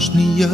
השנייה,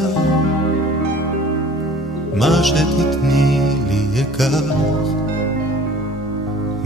מה שתתני לי אקח,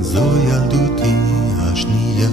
זו ילדותי השנייה,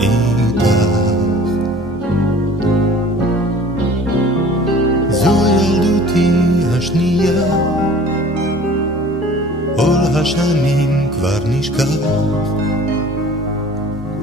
איתך. זו ילדותי השנייה, עול השנים כבר נשכח.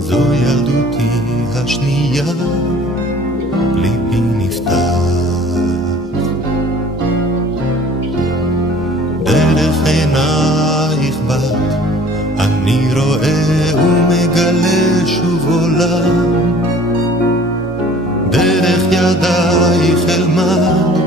זו ילדותי השנייה, ליבי נפתח. דרך עינייך בת, אני רואה ומגלה שוב עולם. דרך ידייך אלמד,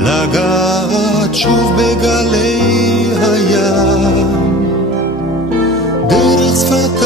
לגעת שוב בגלי הים. דרך שפתייך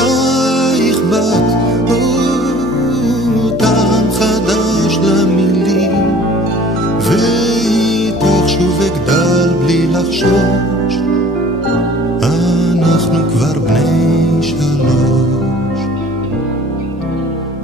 אנחנו כבר בני שלוש.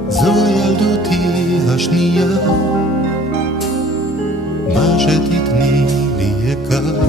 זו ילדותי השנייה, מה שתתני לי אקח.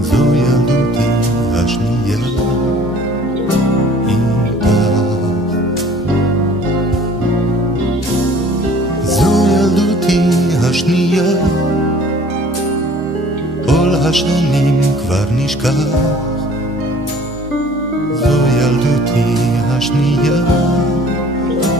זו ילדותי השנייה, איתך. זו ילדותי השנייה, עול השנים כבר נשכח. זו ילדותי השנייה,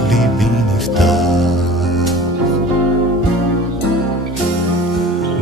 ליבי נפתח.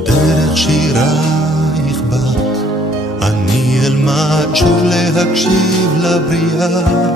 דרך שירייך בת, אני אלמד שוב להקשיב לבריאה.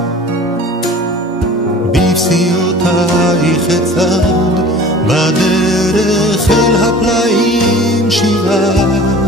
בפסיעותייך אצעד, בדרך אל הפלאים שבעה.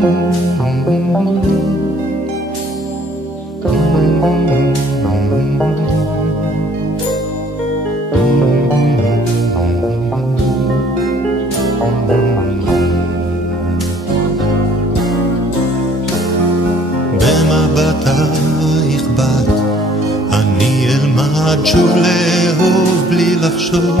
לאהוב בלי לחשוב.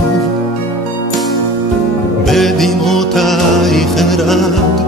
בדמעותייך ארעד,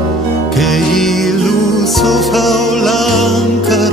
כאילו סוף העולם קרוב.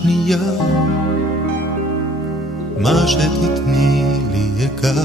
השנייה, מה שתתני לי אקח.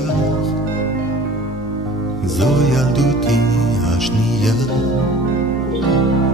זו ילדותי השנייה,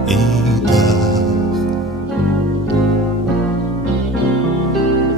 איתך.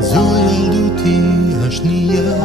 זו ילדותי השנייה,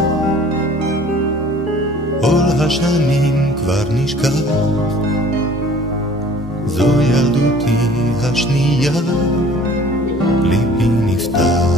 עול השנים כבר נשכח. זו ילדותי השנייה, ליבי נפתח.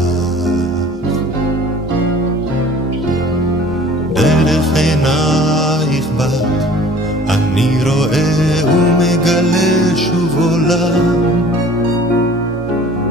דרך עינייך בת, אני רואה ומגלה שוב עולם.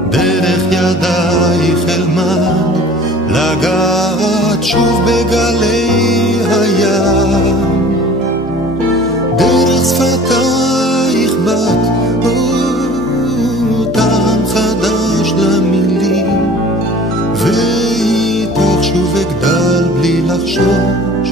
דרך ידייך אלמד, לגעת שוב בגלי הים. דרך שפתייך שש,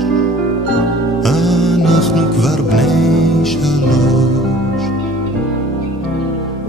אנחנו כבר בני שלוש.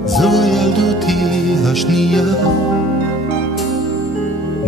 זו ילדותי השנייה,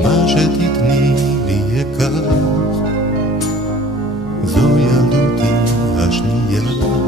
מה שתתני לי אקח. זו ילדותי השנייה.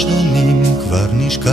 כל השנים כבר נשכח.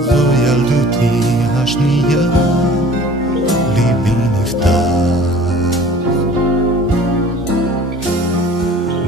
זו ילדותי השנייה, ליבי נפתח.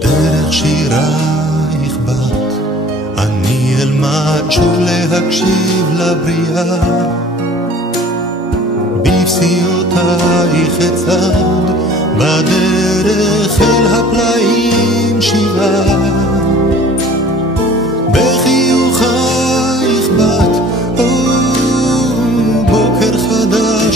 דרך שירייך בת, אני אלמד שוב להקשיב לבריאה. בפסיעותייך אצעד, בדרך אל הפלאים שבעה.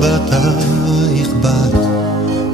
במבטייך בת,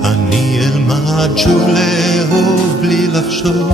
אני אלמד שוב לאהוב בלי לחשוב.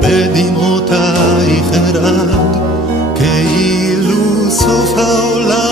בדמעותייך ארעד, כאילו סוף העולם